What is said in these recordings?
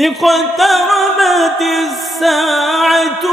اقتربت الساعة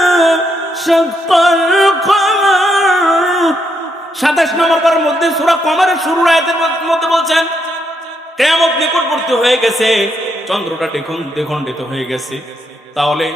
وانشق القمر সাতাশ নম্বর পারার মধ্যে সুরা কমারের শুরুর আয়াতের মধ্যে বলছেন কেমন নিকটবর্তী হয়ে গেছে চন্দ্রটা দেখুন দ্বিখণ্ডিত হয়ে গেছে তাহলে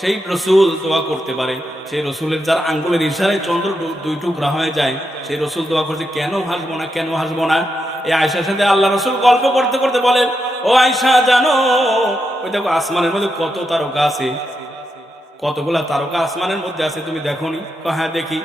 সেই রসুল দোয়া করতে পারে সেই রসুলের যার আঙ্গুলের ইশারায় চন্দ্র দু- দুই টুকরা হয়ে যায় সেই রসুল দোয়া করছে কেন হাসবো না কেন হাসবো না এই আয়সার সাথে আল্লাহ রসুল গল্প করতে করতে বলেন ও আয়সা জানো, ওই দেখো আসমানের মধ্যে কত তারকা আছে। কতগুলা তারকা আসমানের মধ্যে আছে, তুমি দেখোনি? কয় হ্যাঁ দেখি।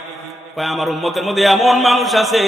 আমার উম্মতের মধ্যে এমন মানুষ আছে,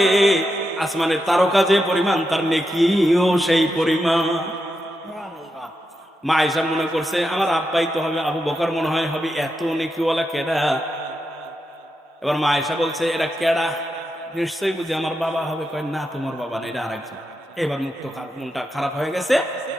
আসমানের তারকা যে পরিমাণ, তার নেকিও সেই পরিমাণ। মা আয়সা মনে করছে, আমার আব্বাই তো হবে, আবু বকর মনে হয় হবে এত নেকিওয়ালা কেডা। এবার মা আয়সা বলছে, এরা কেডা? নিশ্চয়ই বুঝি আমার বাবা হবে। কয়, না, তোমার বাবা না, এটা আরেকজন। এবার মুখ তো মনটা খারাপ হয়ে গেছে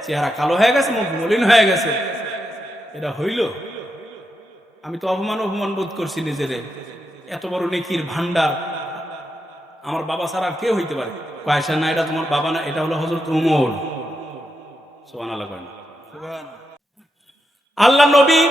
চেহারা কালো হয়ে গেছে মুখ মলিন হয়ে গেছে। এটা হইল? আমি তো অপমান অপমান বোধ করছি নিজেরে। এত বড় নেকির ভান্ডার আমার বাবা ছাড়া কে হইতে পারে? কয়েশা না এটা তোমার বাবা না এটা হলো হজরত উমর। সোহান আল্লাহ আল্লাহ নবী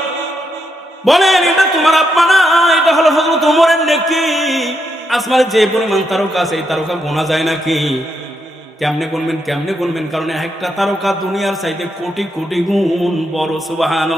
বলেন এটা তোমার আব্বা না এটা হলো হজরত উমরের নেকি। আসমানে যে পরিমাণ তারকা আছে এই তারকা গোনা যায় নাকি? কেমনে গুনবেন কেমনে গুনবেন? কারণ একটা তারকা দুনিয়ার চাইতে কোটি কোটি গুণ বড় সুবাহান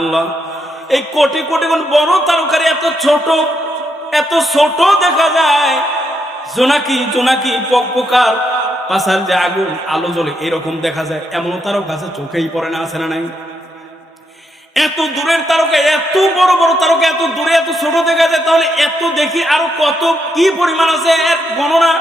এই কোটি কোটি গুণ বড় তারকার এত ছোট এত ছোট দেখা যায়। জোনাকি জোনাকি পক পোকার পাশার যে আগুন, আলো জ্বলে এরকম দেখা যায়। এমন তারকা কাছে চোখেই পড়ে না, আছে না নাই? এত দূরের তারকা, এত বড় বড় তারকা, এত দূরে এত ছোট দেখা যায়। তাহলে এত দেখি আরও কত কি পরিমাণ আছে গণনা?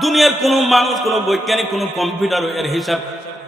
দুনিয়ার কোনো মানুষ, কোনো বৈজ্ঞানিক, কোনো কম্পিউটার এর হিসাব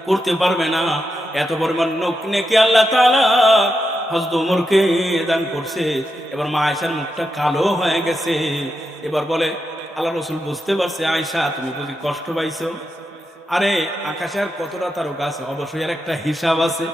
করতে পারবে না। এত পরিমাণ নক- আল্লাহ ওমরকে দান করছে। এবার মা আয়েশার মুখটা কালো হয়ে গেছে। এবার বলে, আল্লাহ রসুল বুঝতে পারছে, আয়েশা, তুমি বুঝি কষ্ট পাইছো? আরে, আকাশে আর কতটা তারকা আছে? অবশ্যই আর একটা হিসাব আছে।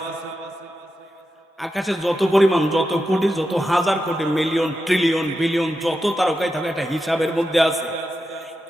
আকাশে যত পরিমাণ, যত কোটি, যত হাজার কোটি, মিলিয়ন, ট্রিলিয়ন, বিলিয়ন, যত তারকাই থাকে একটা হিসাবের মধ্যে আছে।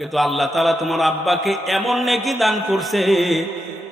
কিন্তু আল্লাহ তালা তোমার আব্বাকে এমন নেকি দান করছে,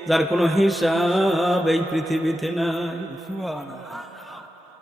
যার কোনো হিসাব এই পৃথিবীতে নাই।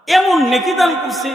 এমন নেকি দান করছে,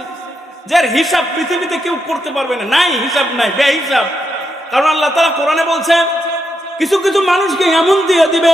যার হিসাব পৃথিবীতে কেউ করতে পারবে না। নাই হিসাব, নাই বে হিসাব কারণ আল্লাহ তালা কোরআনে বলছে, কিছু কিছু মানুষকে এমন দিয়ে দিবে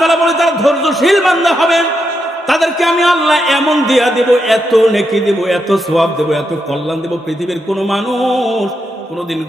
তালা বলে তারা ধৈর্যশীল হবেন তাদেরকে আমি আল্লাহ এমন দিয়া দেব, এত নেকি দেব, এত সোয়াব দেব, এত কল্যাণ দেব, পৃথিবীর মানুষ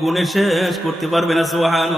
গুণে শেষ করতে পারবে না। সোহান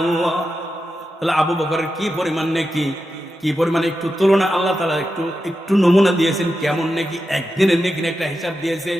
তাহলে আবু বকরের কি পরিমাণ নেকি? কি পরিমাণ একটু তুলনা? আল্লাহ তালা একটু একটু নমুনা দিয়েছেন, কেমন নেকি? একদিনের নেকি একটা হিসাব দিয়েছে।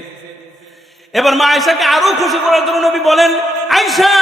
এবার মা আয়সাকে আরও খুশি করার জন্য নবী বলেন আয়সা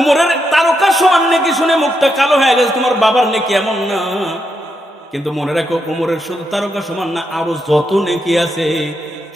উমরের সমান নেকি শুনে মুখটা কালো হয়ে গেছে। তোমার বাবার নেকি এমন না। কিন্তু মনে রাখো কোমরের শুধু তারকা সমান না, আরও যত নেকি আছে,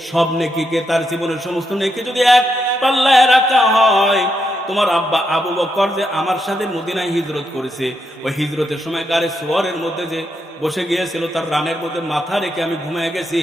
সব নেকিকে তার জীবনের সমস্ত নেকি যদি এক পাল্লায় রাখা হয়, তোমার আব্বা আবু বকর যে আমার সাথে মদিনায় হিজরত করেছে, ওই হিজরতের সময় গাড়ি সোয়ারের মধ্যে যে বসে গিয়েছিল, তার রানের মধ্যে মাথা রেখে আমি ঘুমায় গেছি।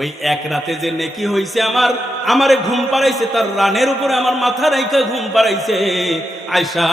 ওই এক রাতে যে নেকি হয়েছে আমার, আমারে ঘুম পাড়াইছে, তার রানের উপরে আমার মাথা রেখে ঘুম পাড়াইছে। আয়সা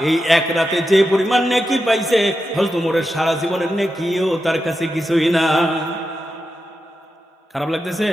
এই এক রাতে যে পরিমাণ নেকি পাইছে হয়তো মোরের সারা জীবনের নেকিও তার কাছে কিছুই না। খারাপ লাগতেছে?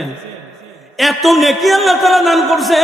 এত নেকি আল্লাহ তারা দান করছে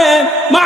মা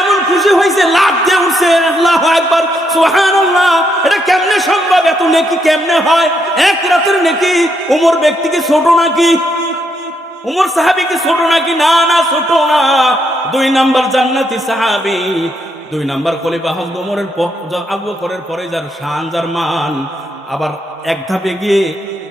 এমন খুশি হয়েছে লাভ দিয়ে উঠছে, আল্লাহু আকবার, সুবহানাল্লাহ, এটা কেমনে সম্ভব? এত নেকি কেমনে হয়? এক রাতের নেকি, উমর ব্যক্তিকে ছোট নাকি? উমর সাহাবী কি ছোট নাকি? না না, ছোট না। দুই নাম্বার জান্নাতি সাহাবী দুই নাম্বার খলিফা হযরত ওমরের আবু বকরের পরে যার শান, যার মান, আবার এক ধাপ এগিয়ে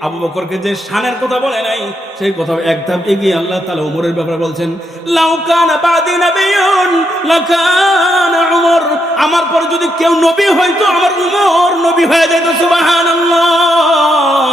আবু বকরকে যে শানের কথা বলে নাই, সেই কথা এক ধাপ এগিয়ে আল্লাহ তাআলা ওমরের ব্যাপারে বলছেন, লাউ কানা বাদি নাবিয়ুন, লাকানা উমর। আমার পরে যদি কেউ নবী হইতো, আমার উমর নবী হয়ে যেত, সুবহানাল্লাহ।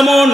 এমন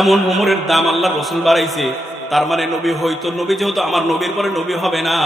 এমন উমরের দাম আল্লাহ রসুল বাড়াইছে, তার মানে নবী হয়তো নবী, যেহেতু আমার নবীর পরে নবী হবে না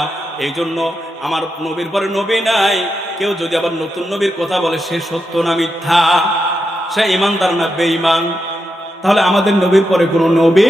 এই জন্য আমার নবীর পরে নবী নাই। কেউ যদি আবার নতুন নবীর কথা বলে, সে সত্য না মিথ্যা? সে ইমানদার না বেঈমান? তাহলে আমাদের নবীর পরে কোন নবী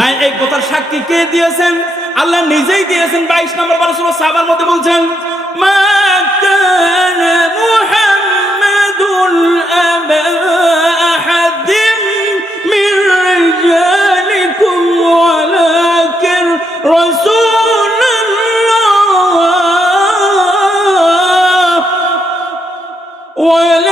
নাই। এই কথার সাক্ষী কে দিয়েছেন? আল্লাহ নিজেই দিয়েছেন। বাইশ নম্বর বারো সাবার মধ্যে বলছেন, মা কানা আবা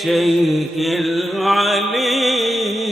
بكل شيء عليما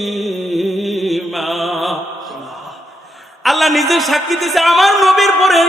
আল্লাহ নিজে সাক্ষী দিয়েছে আমার নবীর পরে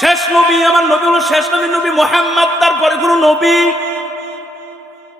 শেষ নবী আমার নবী হলো শেষ নবী নবী মোহাম্মদ তারপরে কোনো নবী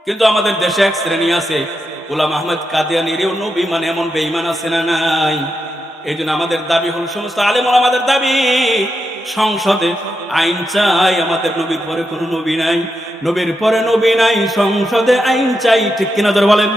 কিন্তু আমাদের দেশে এক শ্রেণী আছে গোলাম আহমদ কাদিয়ানিরও নবী মানে এমন বেঈমান আছে না নাই এই জন্য আমাদের দাবি হল সমস্ত আলেম আমাদের দাবি সংসদে আইন চাই, আমাদের নবীর পরে কোনো নবী নাই। নবীর পরে নবী নাই, সংসদে আইন চাই, ঠিক কিনা ধরে বলেন?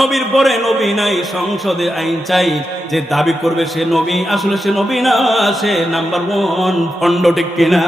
নবীর পরে নবী নাই, সংসদে আইন চাই। যে দাবি করবে সে নবী, আসলে সে নবী না, সে নাম্বার ওয়ান ফন্ড ঠিক কিনা?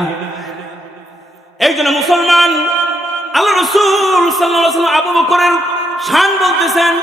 এই জন্য মুসলমান, আল্লাহ রসুল সাল্লাম আবু বকরের শান বলতেছেন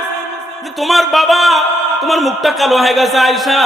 যে, তোমার বাবা তোমার মুখটা কালো হয়ে গেছে আয়সা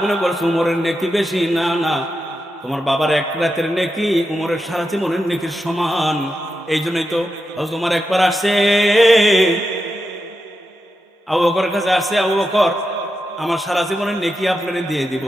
মনে করছ, উমরের নেকি বেশি? না না। তোমার বাবার এক রাতের নেকি, উমরের সারা জীবনের নেকির সমান। এই জন্যই তো তোমার একবার আসে আবু কাছে আসছে, আবু বকর, আমার সারা জীবনের নেকি আপনারে দিয়ে দিব।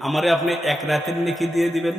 আমারে আপনি এক রাতের নেকি দিয়ে দিবেন।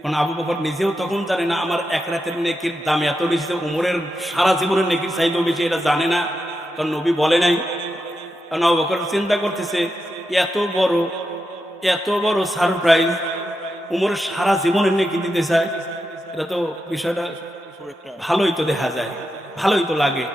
কারণ আবু বকর নিজেও তখন জানে না, আমার এক রাতের নেকির দাম এত বেশি যে উমরের সারা জীবনের নেকির চাইতেও বেশি, এটা জানে না। কারণ নবী বলে নাই। কারণ আবু বকর চিন্তা করতেছে, এত বড় এত বড় সারপ্রাইজ উমরের সারা জীবনের নেকি দিতে চায়, এটা তো বিষয়টা ভালোই তো দেখা যায়, ভালোই তো লাগে।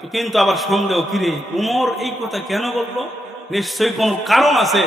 তো কিন্তু আবার সন্দেহ, কিরে উমর এই কথা কেন বলল? নিশ্চয়ই কোনো কারণ আছে।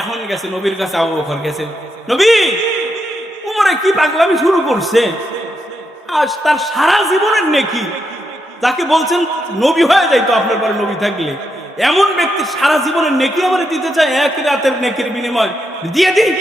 এখন গেছে, নবীর কাছে, আবু বকর গেছে। নবী, উমরে কি পাগলামি শুরু করছে? আজ তার সারা জীবনের নেকি। যাকে বলছেন, নবী হয়ে যাইতো আপনার পরে নবী থাকলে। এমন ব্যক্তি সারা জীবনের নেকি আমার দিতে চায় এক রাতের নেকির বিনিময়। দিয়ে দিই।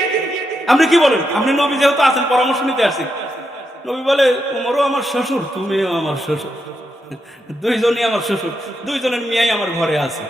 আপনি কি বলেন? আপনি নবী যেহেতু আছেন, পরামর্শ নিতে আসি নবী বলে, উমরও আমার শ্বশুর, তুমিও আমার শ্বশুর। দুইজনই আমার শ্বশুর, দুইজনের মেয়াই আমার ঘরে আছে।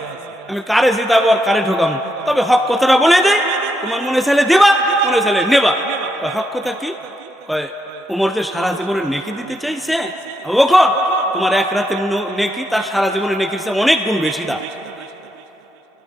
আমি কারে জিতাবো আর কারে ঢোকাবো? তবে হক কথাটা বলে দেয় তোমার মনে চাইলে দেবা, মনে চাইলে নেবা। হক কথা কি? উমর যে সারা জীবনের নেকি দিতে চাইছে তোমার এক রাতে নেকি, তার সারা জীবনের নেকির অনেক গুণ বেশি দাম।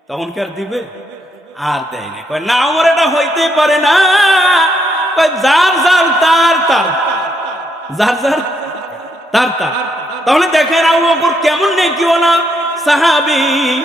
তখন কি আর দিবে? আর দেয় না। কয়, না, আমার এটা হইতে পারে না। কয়, যার যার, তার তার। যার যার, তার তার। তাহলে দেখেন আবু বকর কেমন নেকিওয়ালা। সাহাবি,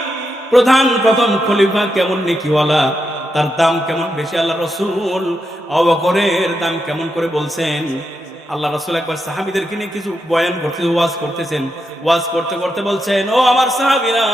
প্রধান, প্রথম খলিফা কেমন নেকিওয়ালা। তার দাম কেমন বেশি? আল্লাহ রসুল আবু বকরের দাম কেমন করে বলছেন? আল্লাহ রসুল একবার সাহাবিদেরকে নিয়ে কিছু বয়ান করতে, ওয়াজ করতেছেন। ওয়াজ করতে করতে বলছেন, ও আমার সাহাবিরা,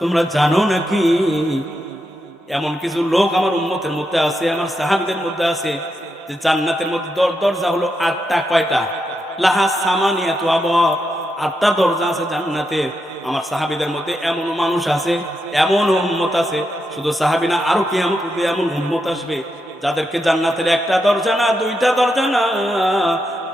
তোমরা জানো নাকি এমন কিছু লোক আমার উন্মতের মধ্যে আছে, আমার সাহাবিদের মধ্যে আছে, যে জান্নাতের মধ্যে দর, দরজা হলো আটটা, কয়টা? লাহা সামানিয়া তো আব, আটটা দরজা আছে জান্নাতের আমার সাহাবিদের মধ্যে এমন মানুষ আছে, এমন উম্মত আছে, শুধু সাহাবি না, আরও কি এমন উম্মত আসবে, যাদেরকে জান্নাতের একটা দরজা না, দুইটা দরজা না।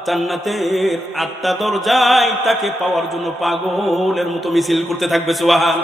জান্নাতের আটটা দরজায় তাকে পাওয়ার জন্য পাগলের মতো মিছিল করতে থাকবে সোহান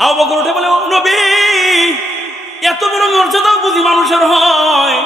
আবু উঠে বলে, "ও নবী, এত বড় মর্যাদাও বুঝি মানুষের হয়।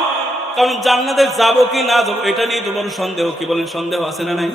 কারণ জান্নাতে যাব কি না যাব, এটা নিয়ে তো বড় সন্দেহ। কি বলেন, সন্দেহ আছে না নাই?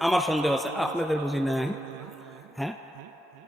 আমার সন্দেহ আছে, আপনাদের বুঝি নাই? হ্যাঁ?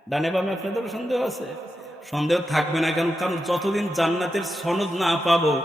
ডানে বামে আপনাদের সন্দেহ আছে? সন্দেহ থাকবে না কেন? কারণ যতদিন জান্নাতের সনদ না পাবো,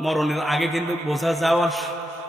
মরণের আগে কিন্তু বোঝা যাওয়ার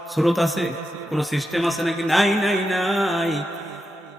স্রোত আছে? কোনো সিস্টেম আছে নাকি? নাই নাই নাই।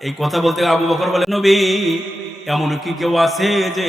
এই কথা বলতে আবু বকর বলে, নবী এমন কি কেউ আছে যে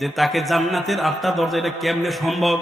যে তাকে জান্নাতের আটটা দরজা, এটা কেমনে সম্ভব?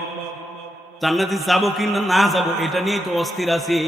জান্নাতে যাব কি না যাব, এটা নিয়েই তো অস্থির আছি।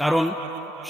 কারণ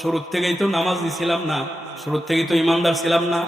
শুরুর থেকেই তো নামাজ দিছিলাম না, শুরুর থেকেই তো ইমানদার ছিলাম না।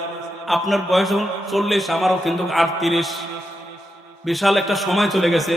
আপনার বয়স যখন চল্লিশ, আমারও কিন্তু আটত্রিশ। বিশাল একটা সময় চলে গেছে,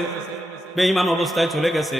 বেঈমান অবস্থায় চলে গেছে।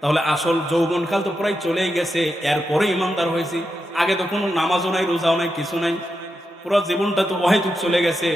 তাহলে আসল যৌবনকাল তো প্রায় চলেই গেছে, এরপরে ইমানদার হয়েছি। আগে তো কোনো নামাজও নাই, রোজাও নাই, কিছু নাই। পুরো জীবনটা তো অহেতুক চলে গেছে।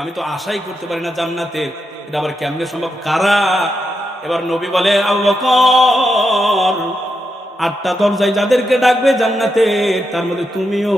আমি তো আশাই করতে পারি না জান্নাতে। এটা আবার কেমনে সম্ভব? কারা? এবার নবী বলে আটটা দরজায় যাদেরকে ডাকবে জান্নাতে, তার মধ্যে তুমিও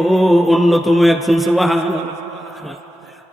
অন্যতম একজন, সুবহানাল্লাহ।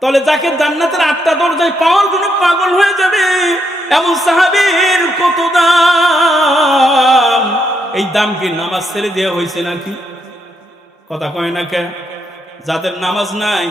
তাহলে যাকে জান্নাতের আটটা দরজায় পাওয়ার জন্য পাগল হয়ে যাবে, এমন সাহাবীর কত দাম? এই দাম কি নামাজ ছেড়ে দেওয়া হয়েছে নাকি? কথা কয় না কে? যাদের নামাজ নাই,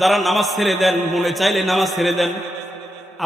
যারা নামাজ ছেড়ে দেন, মনে চাইলে নামাজ ছেড়ে দেন।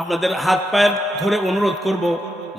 আপনাদের হাত পায়ের ধরে অনুরোধ করব,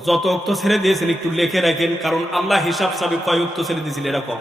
যত অক্ত ছেড়ে দিয়েছেন একটু লিখে রাখেন, কারণ আল্লাহ হিসাব সাবে কয় অক্ত ছেড়ে দিয়েছিল এরকম।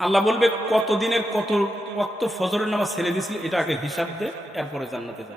আল্লাহ বলবে কত দিনের কত কত ফজরের নামাজ ছেড়ে দিয়েছিল, এটা আগে হিসাব দে, এরপরে জান্নাতে যা।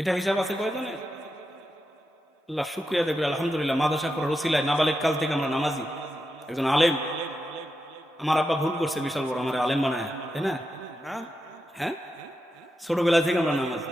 এটা হিসাব আছে কয় জানে আল্লাহ শুক্রিয়া দেবে আলহামদুলিল্লাহ মাদাসা রসিলায় নাবালেক কাল থেকে আমরা নামাজি। একজন আলেম। আমার আব্বা ভুল করছে বিশাল বড় আমার আলেম বানায় তাই না? হ্যাঁ? ছোটবেলা থেকে আমরা নামাজ।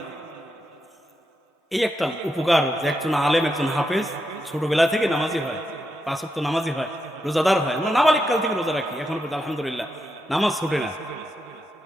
এই একটা উপকার যে একজন আলেম একজন হাফেজ ছোটবেলা থেকে নামাজি হয় পাঁচ তো নামাজি হয় রোজাদার হয়। আমরা নাবালিক কাল থেকে রোজা রাখি এখন পর্যন্ত আলহামদুলিল্লাহ। নামাজ ছোটে না।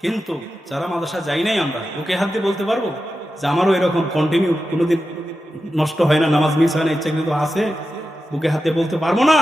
কিন্তু যারা মাদ্রাসা যাই নাই আমরা ওকে হাত দিয়ে বলতে পারব যে আমারও এরকম কন্টিনিউ কোনোদিন নষ্ট হয় না নামাজ মিস হয় না ইচ্ছা কিন্তু আছে? বুকে হাতে বলতে পারব না?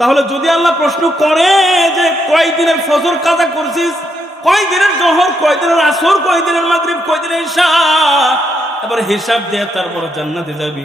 তাহলে যদি আল্লাহ প্রশ্ন করে যে কয় ফজর কাজা করছিস? কয় জহর কয় দিনের আসর কয় দিনের মাগরিব দিনের ঈশা? এবার হিসাব দিয়ে তারপর জান্নাতে যাবি।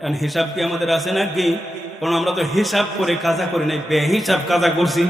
কারণ হিসাব কি আমাদের আছে নাকি? কারণ আমরা তো হিসাব করে কাজা করি নাই, বেহিসাব কাজা করছি।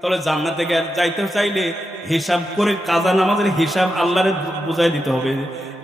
তাহলে জান্নাতে যাইতে চাইলে হিসাব করে কাজা নামাজের হিসাব আল্লাহরে বুঝাই দিতে হবে।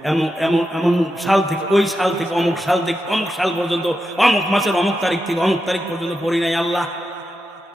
এমন এমন এমন সাল থেকে, ওই সাল থেকে অমুক সাল থেকে অমুক সাল পর্যন্ত, অমুক মাসের অমুক তারিখ থেকে অমুক তারিখ পর্যন্ত পড়ি নাই আল্লাহ।